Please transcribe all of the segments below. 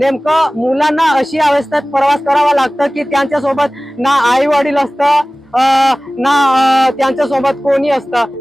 नेमकं मुलांना अशी अवस्थेत प्रवास करावा लागतं की त्यांच्यासोबत ना आई वडील असतं ना त्यांच्यासोबत कोणी असतं?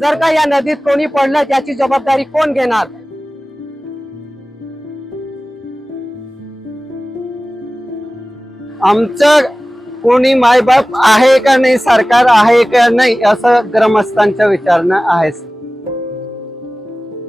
जर का या नदीत कोणी पडलं त्याची जबाबदारी कोण घेणार? आमचं कोणी मायबाप आहे का नाही सरकार आहे का नाही असं ग्रामस्थांच्या विचारणं आहे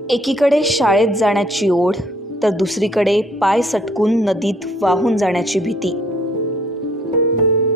एकीकडे शाळेत जाण्याची ओढ तर दुसरीकडे पाय सटकून नदीत वाहून जाण्याची भीती.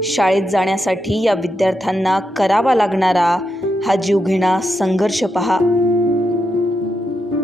शाळेत जाण्यासाठी या विद्यार्थ्यांना करावा लागणारा हा जीवघेणा संघर्ष पहा.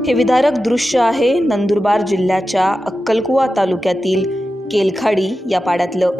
हे विदारक दृश्य आहे नंदुरबार जिल्ह्याच्या अक्कलकुवा तालुक्यातील केलखाडी या पाड्यातलं.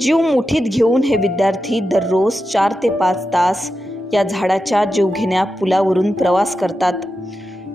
जीव मुठीत घेऊन हे विद्यार्थी दररोज चार ते पाच तास या झाडाच्या जीवघेण्या पुलावरून प्रवास करतात.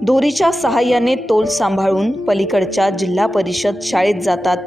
दोरीच्या सहाय्याने तोल सांभाळून पलीकडच्या जिल्हा परिषद शाळेत जातात.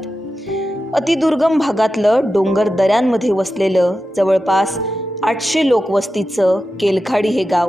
अतिदुर्गम भागातलं डोंगर दऱ्यांमध्ये वसलेलं जवळपास आठशे लोकवस्तीचं केलखाडी हे गाव.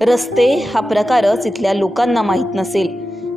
रस्ते हा प्रकारच इथल्या लोकांना माहीत नसेल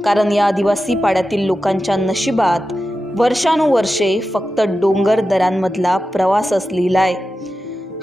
कारण या आदिवासी पाड्यातील लोकांच्या नशिबात वर्षानुवर्षे फक्त डोंगर दऱ्यांमधला प्रवासच लिहिलाय.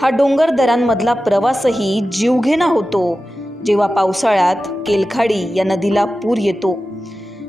हा डोंगर दऱ्यांमधला प्रवासही जीवघेणा होतो जेव्हा पावसाळ्यात केलखाडी या नदीला पूर येतो.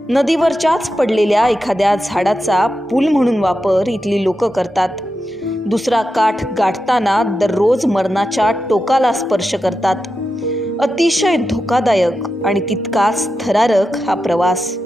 नदीवरच्याच पडलेल्या एखाद्या झाडाचा पूल म्हणून वापर इथली लोक करतात. दुसरा काठ गाठताना दररोज मरणाच्या टोकाला स्पर्श करतात. अतिशय धोकादायक आणि तितकाच थरारक हा प्रवास.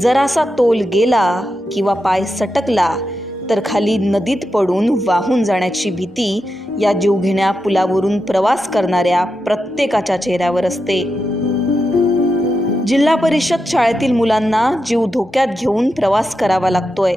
जरासा तोल गेला किंवा पाय सटकला तर खाली नदीत पडून वाहून जाण्याची भीती या जीवघेण्या पुलावरून प्रवास करणाऱ्या प्रत्येकाच्या चेहऱ्यावर असते. जिल्हा परिषद शाळेतील मुलांना जीव धोक्यात घेऊन प्रवास करावा लागतोय.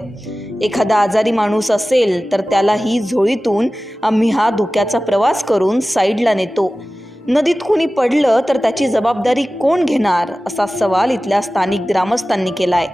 एखादा आजारी माणूस असेल तर त्यालाही झोळीतून आम्ही हा धोक्याचा प्रवास करून साईडला नेतो. नदीत कुणी पडलं तर त्याची जबाबदारी कोण घेणार असा सवाल इथल्या स्थानिक ग्रामस्थांनी केलाय.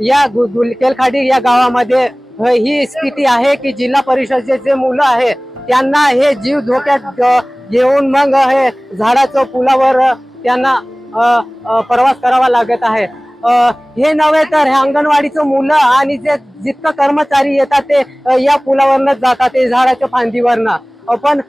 या गु- गुलकेलखाडी या गावामध्ये ही स्थिती आहे की जिल्हा परिषदेचे जे मुलं आहे त्यांना हे जीव धोक्यात घेऊन मग हे झाडाचं पुलावर त्यांना प्रवास करावा लागत आहे. हे नव्हे तर हे अंगणवाडीचं मुलं आणि जे जितकं कर्मचारी येतात ते या पुलावरनच जातात ते झाडाच्या फांदीवरनं. पण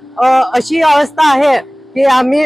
अशी अवस्था आहे की आम्ही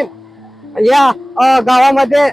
या गावामध्ये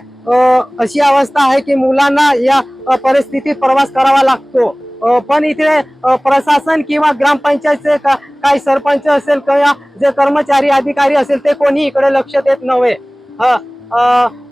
अशी अवस्था आहे की मुलांना या परिस्थितीत प्रवास करावा लागतो. पण इथे प्रशासन किंवा ग्रामपंचायतचे का- काही सरपंच असेल किंवा जे कर्मचारी अधिकारी असेल ते कोणी इकडे लक्ष देत नव्हे.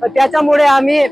त्याच्यामुळे आम्ही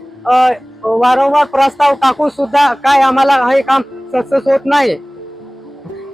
वारंवार प्रस्ताव टाकून सुद्धा काय आम्हाला हे काम सक्सेस होत नाही.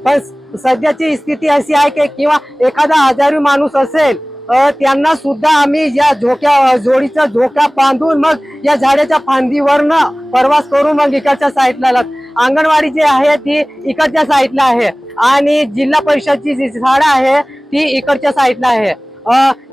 पण सध्याची स्थिती अशी आहे की किंवा एखादा आजारी माणूस असेल त्यांना सुद्धा आम्ही या झोक्या जोडीचा झोका बांधून मग या झाडाच्या फांदीवरनं प्रवास करून मग इकडच्या साईडला लाग- अंगणवाडी जी आहे ती इकडच्या साईडला आहे आणि जिल्हा परिषदची जी झाडं आहे ती इकडच्या साईडला आहे.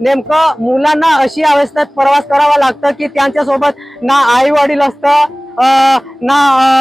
नेमकं मुलांना अशी अवस्थेत प्रवास करावा लागतं की त्यांच्यासोबत ना आई वडील असतं ना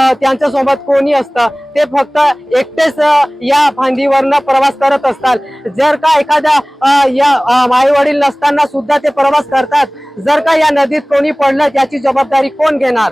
अ, त्यांच्यासोबत कोणी असतं ते फक्त एकटेच या फांदीवरनं प्रवास करत असतात. जर का एखाद्या या आई वडील नसताना सुद्धा ते प्रवास करतात जर का या नदीत कोणी पडलं त्याची जबाबदारी कोण घेणार?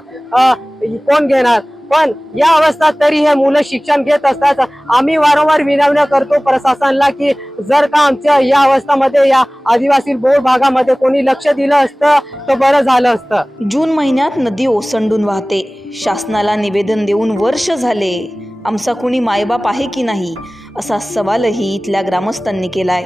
कोण घेणार? पण या अवस्थेत तरी हे मुलं शिक्षण घेत असतात. आम्ही वारंवार विनवण्या करतो प्रशासनाला की जर का आमच्या या अवस्थामध्ये या आदिवासी बहुल भागामध्ये कोणी लक्ष दिलं असतं तर बरं झालं असतं. जून महिन्यात नदी ओसंडून वाहते. शासनाला निवेदन देऊन वर्ष झाले. आमचा कुणी मायबाप आहे की नाही असा सवालही इथल्या ग्रामस्थांनी केलाय.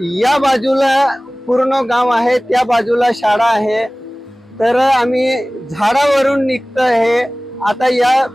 या बाजूला पूर्ण गाव आहे त्या बाजूला शाळा आहे. तर आम्ही झाडावरून निघत आहे आता या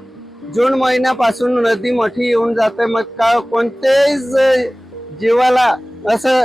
जून महिन्यापासून नदी मोठी येऊन जाते. मग का कोणत्याच जीवाला असं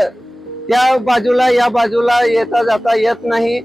त्या बाजूला या बाजूला येता जाता येत नाही.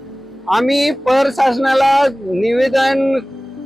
आम्ही पर शासनाला निवेदन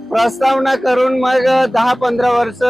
प्रस्तावना करून मग दहा पंधरा वर्ष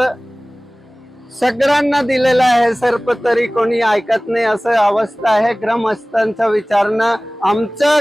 सगळ्यांना दिलेलं आहे. सर्प तरी कोणी ऐकत नाही असं अवस्था आहे. ग्रामस्थांचा विचारणं आमचं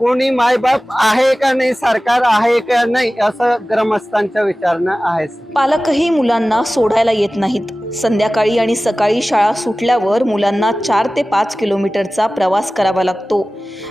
कोणी मायबाप आहे का नाही सरकार आहे का नाही असं ग्रामस्थांच्या विचारणं आहे पालकही मुलांना सोडायला येत नाहीत. संध्याकाळी आणि सकाळी शाळा सुटल्यावर मुलांना चार ते पाच किलोमीटरचा प्रवास करावा लागतो.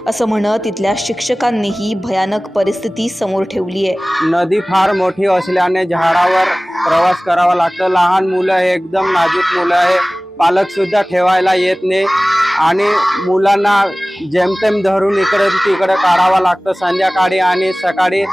असं म्हणत इथल्या शिक्षकांनीही भयानक परिस्थिती समोर ठेवली आहे. नदी फार मोठी असल्याने झाडावर प्रवास करावा लागतो. लहान मुलं हे एकदम नाजूक मुलं आहे. पालक सुद्धा ठेवायला येत नाही आणि मुलांना जेमतेम धरून इकडे तिकडे काढावं लागतं. संध्याकाळी आणि सकाळी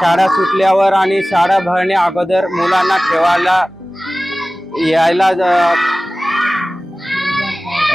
शाळा सुटल्यावर आणि शाळा भरण्या अगोदर मुलांना ठेवायला यायला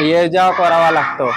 ये जा करावा लागतो.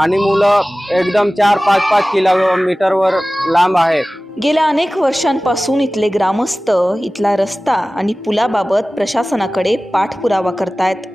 आणि मुलं एकदम चार पाच पाच किलोमीटरवर लांब आहेत गेल्या अनेक वर्षांपासून इथले ग्रामस्थ इथला रस्ता आणि पुलाबाबत प्रशासनाकडे पाठपुरावा करतायत.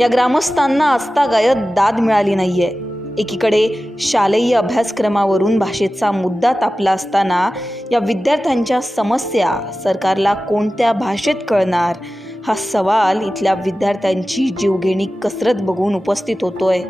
या ग्रामस्थांना आजतागायत दाद मिळाली नाहीये. एकीकडे शालेय अभ्यासक्रमावरून भाषेचा मुद्दा तापला असताना या विद्यार्थ्यांच्या समस्या सरकारला कोणत्या भाषेत कळणार? हा सवाल इथल्या विद्यार्थ्यांची जीवघेणी कसरत बघून उपस्थित होतोय.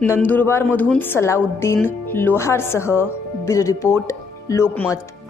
नंदुरबारमधून सलाउद्दीन लोहारसह बिल रिपोर्ट लोकमत.